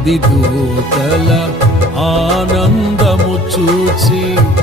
వేలాది ఆనందము చూచి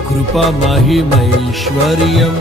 కృప మహిమైశ్వర్యం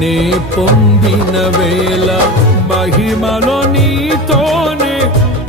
నే పొందిన వేళ మహిమలో నీతోనే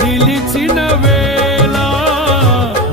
నిలిచిన వేళ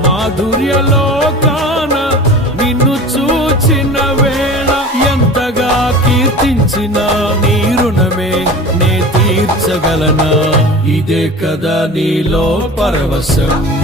మాధుర్యలో కాన నిన్ను చూచిన వేళ ఎంతగా కీర్తించిన నీ రుణమే నే తీర్చగలనా? ఇదే కదా నీలో పరవశం.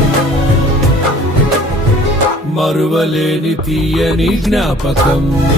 మరువలేని తీయని జ్ఞాపకం.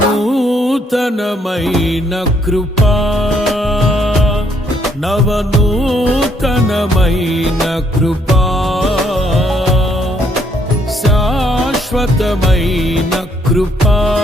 నూతనమైన కృపా. నవనూతనమైన కృపా. శాశ్వతమైన కృపా.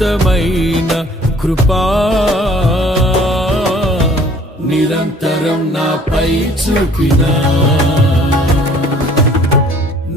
అనంతమైన కృపా. నిరంతరం నాపై చూపిన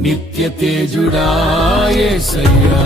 నిత్య తేజుడాయే సయ్యా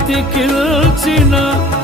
బ్రతికిల్చిన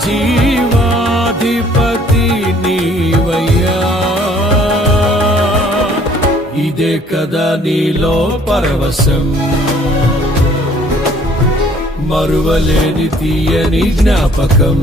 జీవాధిపతి నీవయ్యా. ఇదే కదా నీలో పరవశం. మరువలేని తీయని జ్ఞాపకం.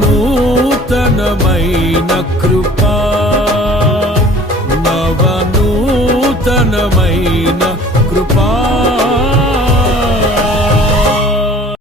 నూతనమైన కృపా. నవ నూతనమైన కృపా.